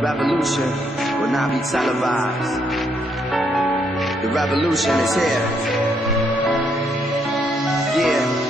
Revolution will not be televised. The revolution is here. Yeah.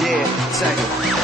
Yeah, second.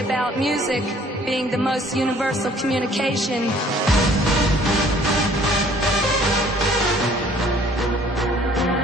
About music being the most universal communication.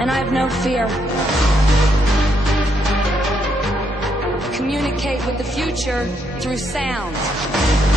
And I have no fear. Communicate with the future through sound.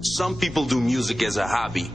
Some people do music as a hobby,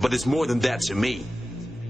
but it's more than that to me.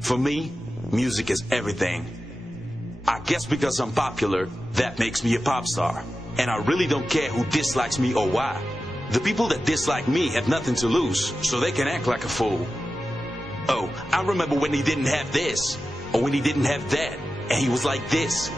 For me, music is everything. I guess because I'm popular, that makes me a pop star. And I really don't care who dislikes me or why. The people that dislike me have nothing to lose, so they can act like a fool. Oh, I remember when he didn't have this, or when he didn't have that, and he was like this.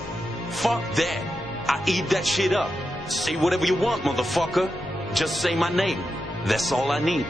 Fuck that. I eat that shit up. Say whatever you want, motherfucker. Just say my name. That's all I need.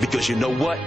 Because you know what?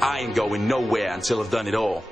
I ain't going nowhere until I've done it all.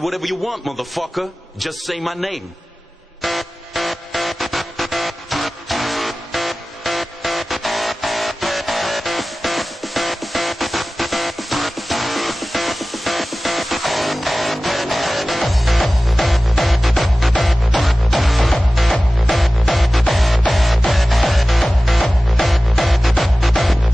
Whatever you want, motherfucker. Just say my name.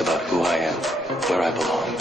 About who I am, where I belong.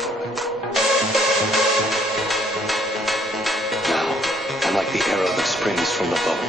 Now, I'm like the arrow that springs from the bow.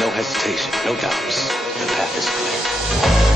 No hesitation, no doubts. The path is clear.